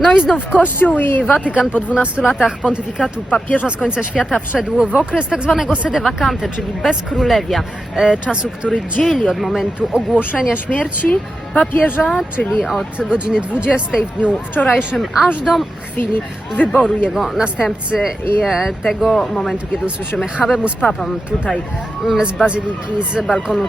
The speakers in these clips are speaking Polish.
No i znów Kościół i Watykan po 12 latach pontyfikatu papieża z końca świata wszedł w okres tak zwanego sede vacante, czyli bezkrólewia, e, czasu, który dzieli od momentu ogłoszenia śmierci papieża, czyli od godziny 20 w dniu wczorajszym, aż do chwili wyboru jego następcy i e, tego momentu, kiedy usłyszymy Habemus Papam tutaj mm, z bazyliki, z balkonu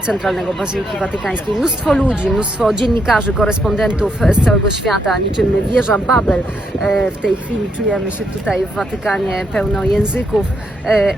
centralnego Bazyliki Watykańskiej. Mnóstwo ludzi, mnóstwo dziennikarzy, korespondentów z całego świata, niczym wieża Babel. E, W tej chwili czujemy się tutaj w Watykanie pełno języków,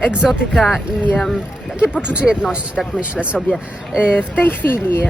egzotyka i takie poczucie jedności, tak myślę sobie. E, W tej chwili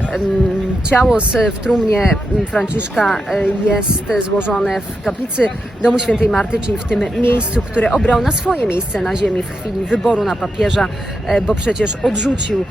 ciało w trumnie Franciszka e, jest złożone w kaplicy Domu Świętej Marty, czyli w tym miejscu, które obrał na swoje miejsce na ziemi w chwili wyboru na papieża, e, bo przecież odrzucił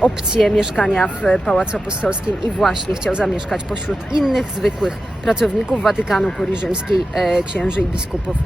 opcję mieszkania w Pałacu Apostolskim i właśnie chciał zamieszkać pośród innych zwykłych pracowników Watykanu, Kurii Rzymskiej, e, księży i biskupów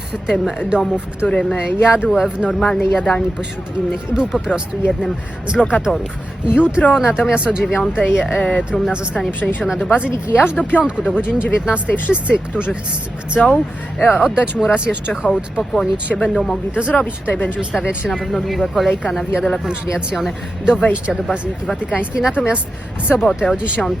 w tym domu, w którym jadł w normalnej jadalni pośród innych i był po prostu jednym z lokatorów. Jutro natomiast o 9 e, trumna zostanie przeniesiona do Bazyliki aż do piątku, do godziny 19 wszyscy, którzy ch- chcą e, oddać mu raz jeszcze hołd, pokłonić się, będą mogli to zrobić. Tutaj będzie ustawiać się na pewno długa kolejka na Via della Conciliazione do wejścia do Bazyliki Watykańskiej. Natomiast w sobotę o 10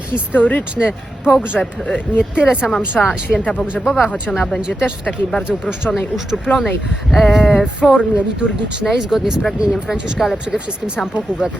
historyczny pogrzeb, nie tyle sama msza święta pogrzebowa, choć ona będzie też w takiej bardzo uproszczonej, uszczuplonej e, formie liturgicznej, zgodnie z pragnieniem Franciszka, ale przede wszystkim sam pochówek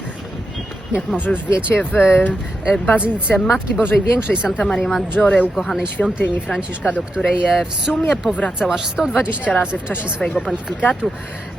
jak może już wiecie, w e, Bazylice Matki Bożej Większej Santa Maria Maggiore, ukochanej świątyni Franciszka, do której e, w sumie powracał aż 120 razy w czasie swojego pontyfikatu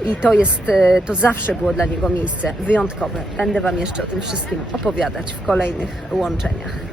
i to jest, e, to zawsze było dla niego miejsce wyjątkowe. Będę Wam jeszcze o tym wszystkim opowiadać w kolejnych łączeniach.